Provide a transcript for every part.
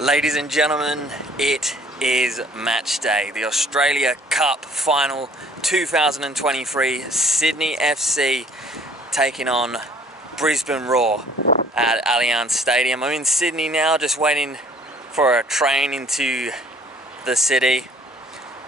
Ladies and gentlemen, it is match day. The Australia Cup final 2023, Sydney FC taking on Brisbane Roar at Allianz Stadium. I'm in Sydney now, just waiting for a train into the city.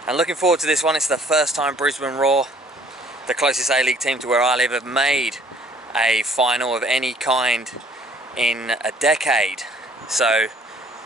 And looking forward to this one. It's the first time Brisbane Roar, the closest A-League team to where I live, have made a final of any kind in a decade. So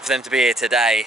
for them to be here today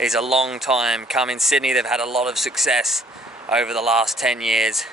is a long time coming. In sydney, they've had a lot of success over the last 10 years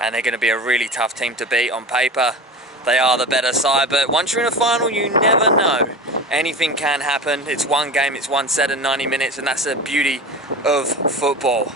and they're going to be a really tough team to beat on paper. They are the better side, but once you're in a final, you never know. Anything can happen. It's one game, it's one set in 90 minutes, and that's the beauty of football.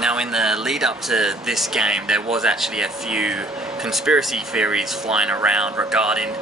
Now, in the lead up to this game, there was actually a few conspiracy theories flying around regarding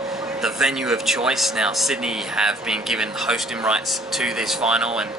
the venue of choice. Now, Sydney have been given hosting rights to this final, and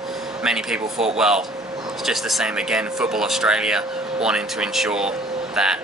many people thought, well, it's just the same again. Football Australia wanting to ensure that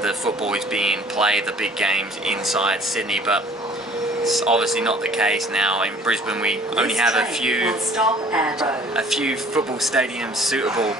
the football is being played, the big games inside Sydney, but it's obviously not the case now. In Brisbane, we only have a few a few football stadiums suitable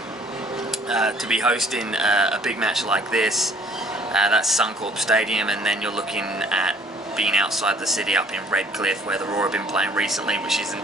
uh, to be hosting uh, a big match like this. Uh, that's Suncorp Stadium, and then you're looking at being outside the city up in Redcliffe, where the Roar have been playing recently, which isn't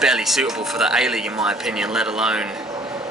barely suitable for the A-League, in my opinion, let alone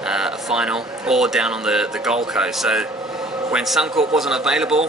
uh, a final, or down on the, the Gold Coast. So when Suncorp wasn't available,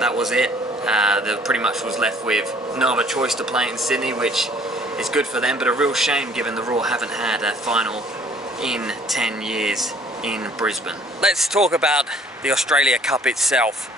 that was it. Uh, there pretty much was left with no other choice to play in Sydney, which is good for them, but a real shame given the Roar haven't had a final in 10 years in Brisbane. Let's talk about the Australia Cup itself.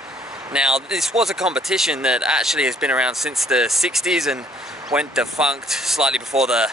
Now, this was a competition that actually has been around since the 60s and went defunct slightly before the,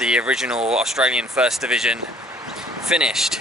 the original Australian First Division finished.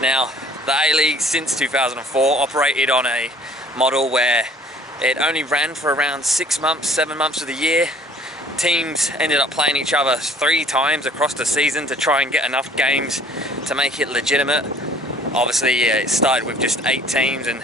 Now, the A-League since 2004 operated on a model where it only ran for around six months, seven months of the year. Teams ended up playing each other three times across the season to try and get enough games to make it legitimate. Obviously, it started with just eight teams and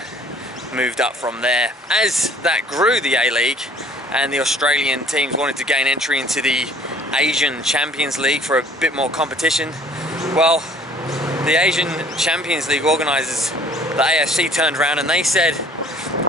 moved up from there. As that grew, the A-League, and the Australian teams wanted to gain entry into the Asian Champions League for a bit more competition, well, the Asian Champions League organisers, the AFC, turned around and they said,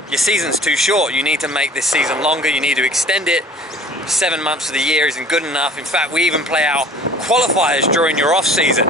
your season's too short, you need to make this season longer, you need to extend it. Seven months of the year isn't good enough. In fact, we even play our qualifiers during your off season,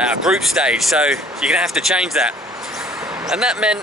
our group stage, so you're gonna have to change that. And that meant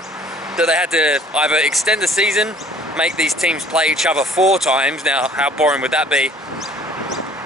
that they had to either extend the season, make these teams play each other four times. Now, how boring would that be?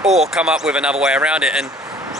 Or come up with another way around it. And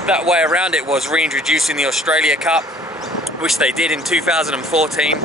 that way around it was reintroducing the Australia Cup, which they did in 2014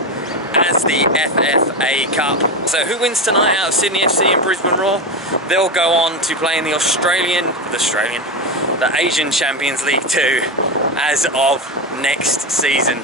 as the FFA Cup. So who wins tonight out of Sydney FC and Brisbane Roar? They'll go on to play in the Australian, the Australian, the Asian Champions League 2 as of next season.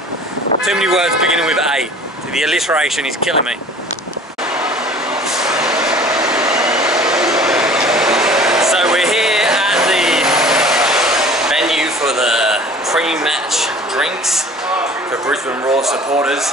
Too many words beginning with A. The alliteration is killing me. So we're here at the venue for the pre-match drinks for Brisbane Roar supporters.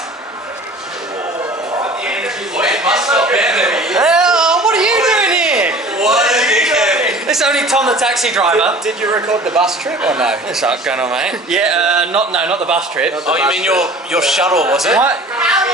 It's only Tom the taxi driver. Did you record the bus trip or no? What's up going on, mate? Yeah, uh, not no, not the bus trip. Oh, you mean your your shuttle, was it? What?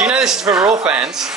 You know this is for Roar fans.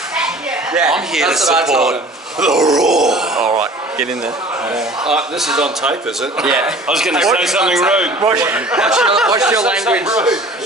Yeah. I'm here to That's what I told support the Roar. All right, get in there. Uh, this is on tape, is it? Yeah. I was going to say something rude. Watch, What's your, what's your language?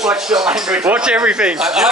What's your language? watch everything. Fucking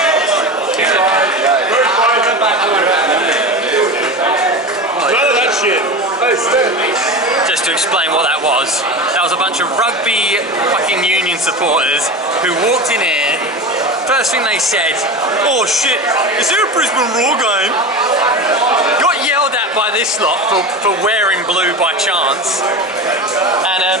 lot for, for wearing blue by chance. And um,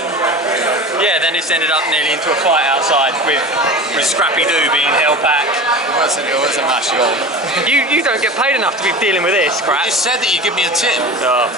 yeah, then it's ended up nearly into a fight outside with, with Scrappy Doo being held back. It wasn't, it wasn't much at all. You you don't get paid enough to be dealing with this crap. You said that you'd give me a tip. Oh,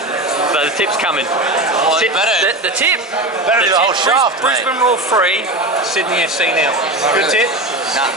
but the tip's coming. Well, Tip- better, the, the tip. better the do the whole shaft, mate. Brisbane Roar 3, Sydney FC nil. Good tip? Nah.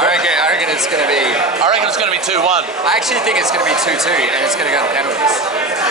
I reckon, I reckon it's going to be. I reckon it's going to be 2 1. I actually think it's going to be 2 2 and it's going to go to penalties.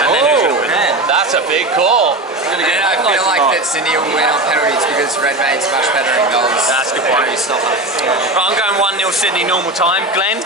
Oh. And then who's gonna Oh, win? man. That's a big call. And I feel like that Sydney will win on penalties because Redmayne's much better in goals. That's a good point. Penalty stopper. Right, I'm going 1 0 Sydney normal time. Glenn,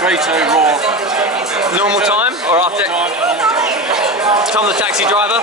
3 2 Roar. normal time or after? Tom the taxi driver,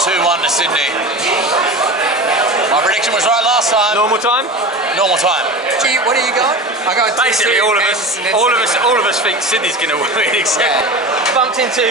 2 1 to Sydney. My prediction was right last time. normal time. Normal time. What are you going? I go Basically, all of us, all of us, all of us think Sydney's going to win, except Yeah. bumped into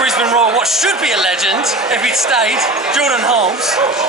Brisbane Roar, what should be a legend if he'd stayed, Jordan Holmes.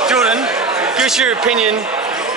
Jordan, give us your opinion.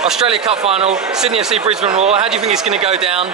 Australia Cup final, Sydney FC Brisbane Roar. How do you think it's going to go down?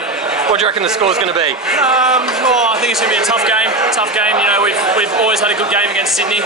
What do you reckon the score's going to be? Um, well, I think it's going to be a tough game. Tough game. You know, we've, we've always had a good game against Sydney.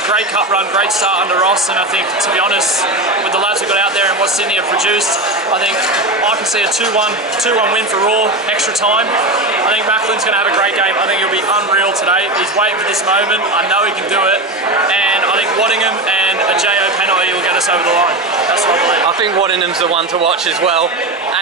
A great cup run, great start under Ross, and I think, to be honest, with the lads who got out there and what Sydney have produced, I think I can see a 2-1, 2-1 win for Roar, extra time. I think Macklin's going to have a great game. I think he'll be unreal today. He's waiting for this moment. I know he can do it, and I think Waddingham and a JO penalty will get us over the line. That's what I believe. I think Waddingham's the one to watch as well.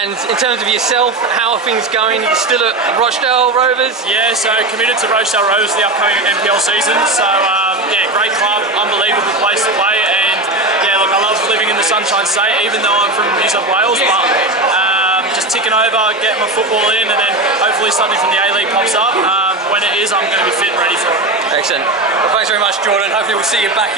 And in terms of yourself, how are things going? You're still at Rochedale Rovers? Yeah, so committed to Rochedale Rovers the upcoming NPL season. So um, yeah, great club, unbelievable place to play, and yeah, look, I love living in the Sunshine State, even though I'm from New South Wales. But um, just ticking over, getting my football in, and then hopefully something from the A League pops up. Um, when it is, I'm going to be fit and ready for it. Excellent. Well, thanks very much, Jordan. Hopefully we'll see you back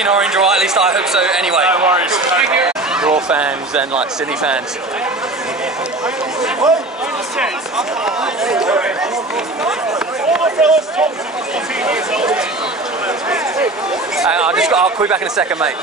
in Orange, or at least I hope so anyway. No worries. Roar fans and like Sydney fans. Uh, I'll just I'll call you back in a second, mate.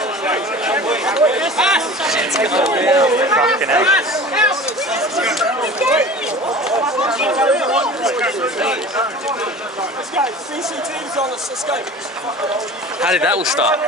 Fucking hell. How did that all start?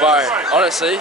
Bro, honestly,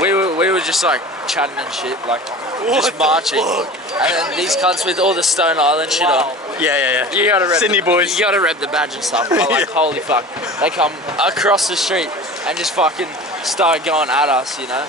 we were we were just like chatting and shit, like just marching. And then these cunts with all the Stone Island shit on. Yeah, yeah, yeah. You gotta rep Sydney boys. You gotta rep the badge and stuff. But like, holy fuck, they come across the street and just fucking start going at us, you know.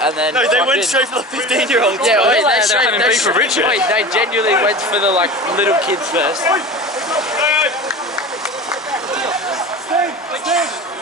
And then No, they went straight for the 15 year olds. Yeah, wait, they're they straight, having they beef with straight- Richard. Wait, they genuinely went for the like little kids first.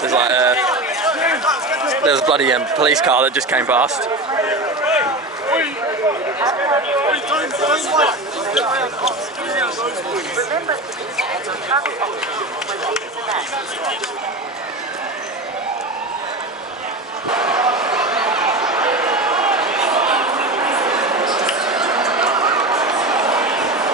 There's like uh, there's a bloody um, police car that just came past. Guys,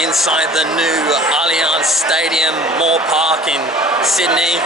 inside the new Allianz Stadium, Moore Park in Sydney.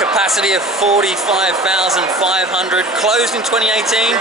Capacity of 45,500, closed in 2018,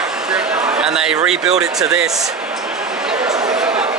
and they rebuilt it to this.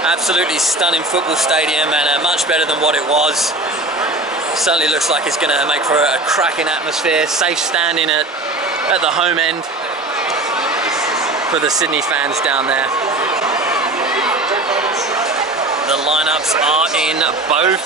Absolutely stunning football stadium and uh, much better than what it was. Certainly looks like it's going to make for a, a cracking atmosphere. Safe standing at, at the home end for the Sydney fans down there. The lineups are in both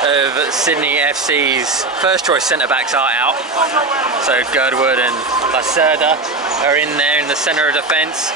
of Sydney FC's first choice centre backs are out. So Girdwood and Lacerda are in there in the centre of defence.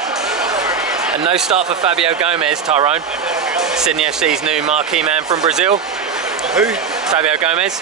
And no start for Fabio Gomes, Tyrone. Sydney FC's new marquee man from Brazil. Who? Fabio Gomes,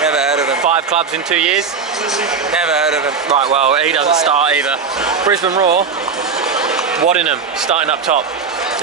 Never heard of him. five clubs in two years. Never heard of him. Right, well, he doesn't start either. Brisbane Roar, Waddingham starting up top.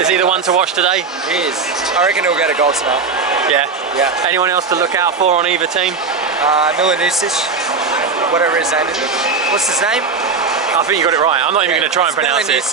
Is he the one to watch today? He is. I reckon he'll get a goal tonight. Yeah. Yeah. Anyone else to look out for on either team? Uh, Milanusic, whatever his name is. What's his name? I think you got it right. I'm not even going to try and pronounce it.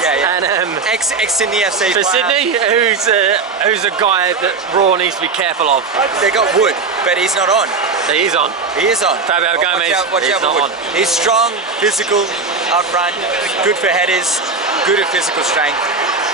Milanusic. Yeah, yeah. And um, ex ex Sydney FC. for player. Sydney, who's a, who's a guy that Roar needs to be careful of? They got Wood, but he's not on. He's on. He is on. Fabio Watch Gomes out, watch is out not Wood. on. He's strong, physical, up front, good for headers. good at physical strength.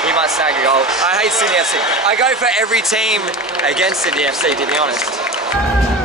He might snag a goal. I hate Sydney FC. I go for every team against Sydney FC, to be honest.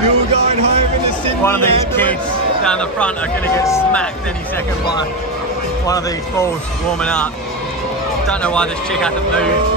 You're going home in the Sydney One of these kids down the front are going to get smacked any second by one of these balls warming up. I don't know why this chick hasn't moved.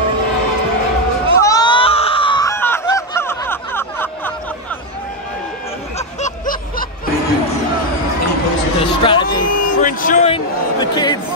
The strategy for ensuring the kids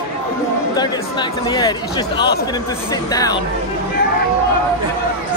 don't get smacked in the head is just asking them to sit down.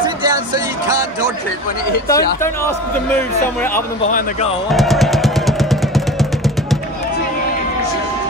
Sit down so you can't dodge it when it hits Don't, don't ask them to move somewhere other than behind the goal.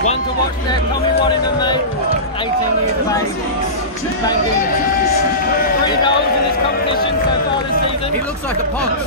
One to watch there, Tommy Waddingham, mate. 18 years of age. Banged in three goals in this competition so far this season. He looks like a punch.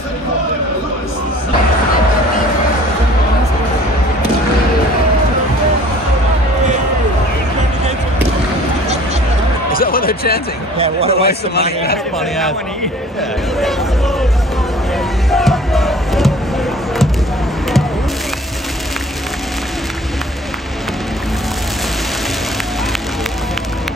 Is that what they're chanting? Yeah, what a waste of money. That's funny as.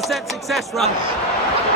100% success rate.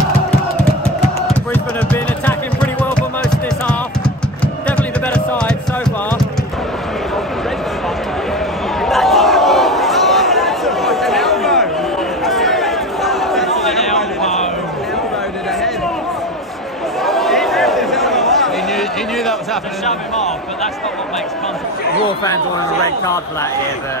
He knew that. Shove him off, but that's not what makes contact. Roar fans wanted a red card for that here, but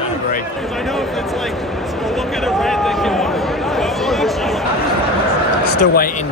don't agree. I know if it's like, look at a red, they can. Still waiting,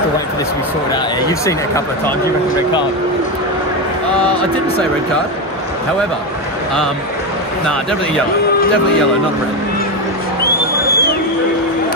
still waiting for this to be sorted out here. You've seen it a couple of times. You reckon red card? Uh, I didn't say red card. However, um, nah, definitely yellow. Definitely yellow, not red.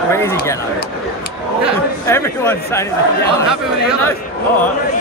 Where is he yellow? Yeah. Everyone's saying it's yellow. I'm happy with the yellow. All right.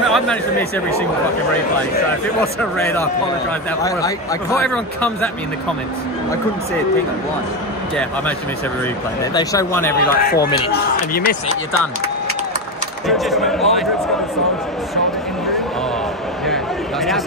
We've- I've managed to miss every single fucking replay, so if it was a red, I apologise now. Before, I- I before everyone comes at me in the comments. I couldn't see a thing, I'm blind. Yeah, I managed to miss every replay. They- They show one every like four minutes, and if you miss it, you're done.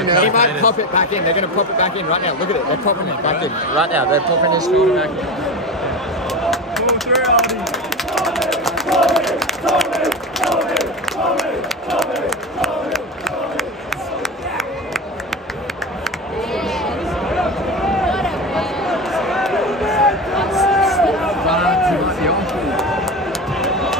He oh, might pop it back in. They're going to pop it back in right now. Look at it. They're popping it back in. Right now, they're popping his shoulder back in.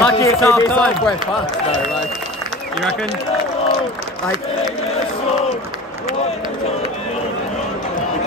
Lucky it's half It's time. halfway past though, like, You reckon? like.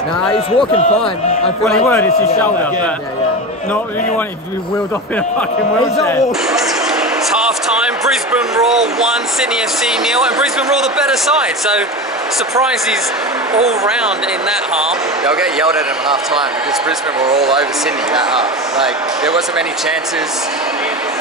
Nah, he's walking fine. I feel Well, he would. It's his yeah, shoulder, yeah, but yeah, yeah. not who you want it to be wheeled off in a fucking wheelchair. It's half time. Brisbane Roar 1, Sydney FC nil, and Brisbane Roar the better side. So surprises all round in that half. They'll get yelled at them half time because Brisbane were all over Sydney that half. Like there wasn't many chances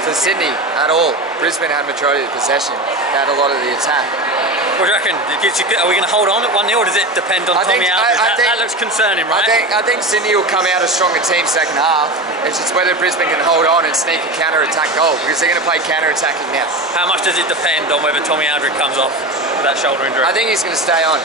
for Sydney at all. Brisbane had majority of possession. They had a lot of the attack. What do you reckon? Are we going to hold on at 1 0 or does it depend on I Tommy think-? I- I that, think- that looks concerning, I right? think I think Sydney will come out a stronger team second half. It's just whether Brisbane can hold on and sneak a counter attack goal because they're going to play counter attacking now. How much does it depend on whether Tommy Aldridge comes off with that shoulder injury? I think he's going to stay on.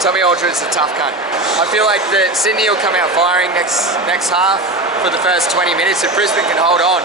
Tommy Aldridge's a tough cunt. I feel like that Sydney will come out firing next next half for the first 20 minutes. If Brisbane can hold on,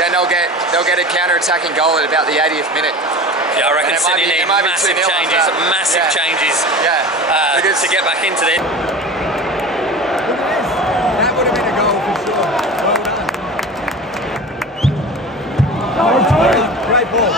then they'll get they'll get a counter attacking goal at about the 80th minute. Yeah, I reckon it Sydney be- need massive changes, that. massive Yeah. changes Yeah, uh, because to get back into this. that would have been a goal for sure. Well done. Great ball.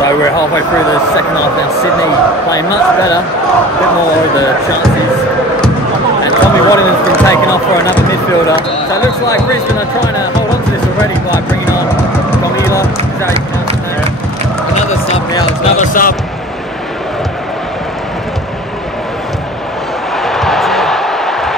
So we're halfway through the second half now. Sydney playing much better, a bit more of the chances. Tommy Waddingham's been taken off for another midfielder. So it looks like Brisbane are trying to hold on to this already by bringing on Tomila. Is that how you pronounce his name? Another sub now. Another sub.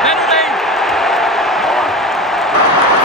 Penalty!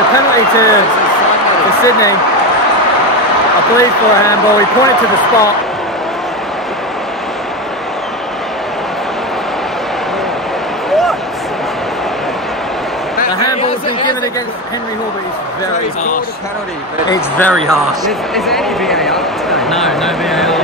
The penalty to, to Sydney. I believe for a handball. He pointed to the spot. Handball's been given against Henry Hall, but it's very called harsh. penalty, but It's very harsh. is, is there any VAR? No, no VAR.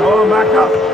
Oh, back up.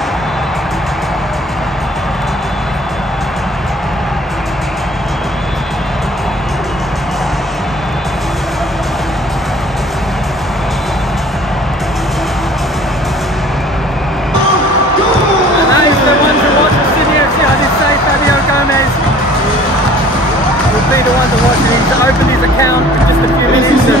One to opened his account in just a few minutes of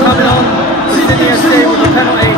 coming on for Sydney FC with a penalty.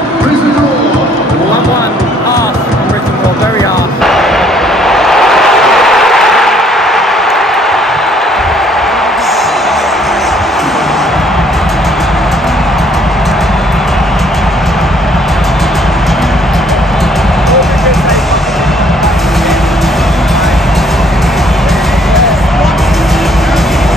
1-1, harsh on Bristol very harsh.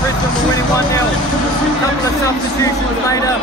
Brisbane were winning 1 0. A couple of substitutions later,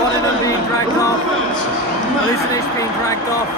one of them being dragged off, Lucinic being dragged off,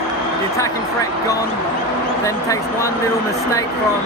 the attacking threat gone, then takes one little mistake from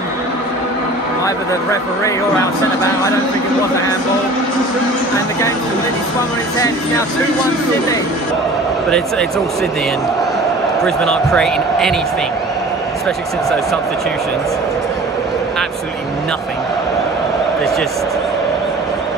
either the referee or our centre back. I don't think it was a handball. And the game's completely swung on its head. It's now 2 1 Sydney. But it's, it's all Sydney, and Brisbane aren't creating anything especially since those substitutions. Absolutely nothing. There's just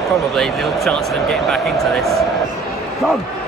probably little chance of them getting back into this. Come.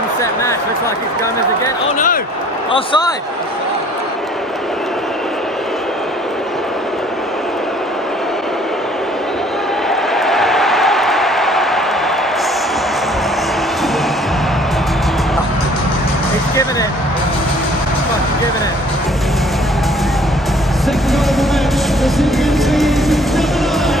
It's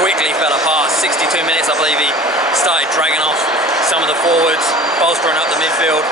quickly fell apart. 62 minutes, I believe he started dragging off some of the forwards, bolstering up the midfield.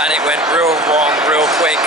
and it went real wrong, real quick.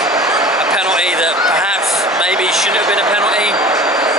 A penalty that perhaps maybe shouldn't have been a penalty.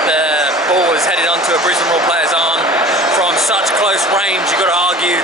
The ball was headed onto a Brisbane Roar player's arm from such close range. You've got to argue,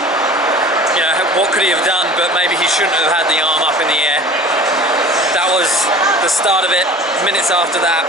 you know, what could he have done? But maybe he shouldn't have had the arm up in the air. That was the start of it. Minutes after that,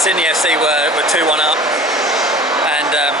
Sydney FC were, were 2 1 up, and um,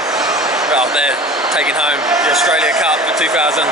well, they're taking home the Australia Cup for 2023.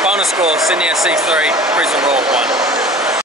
Final score Sydney FC 3, Brisbane Roar 1.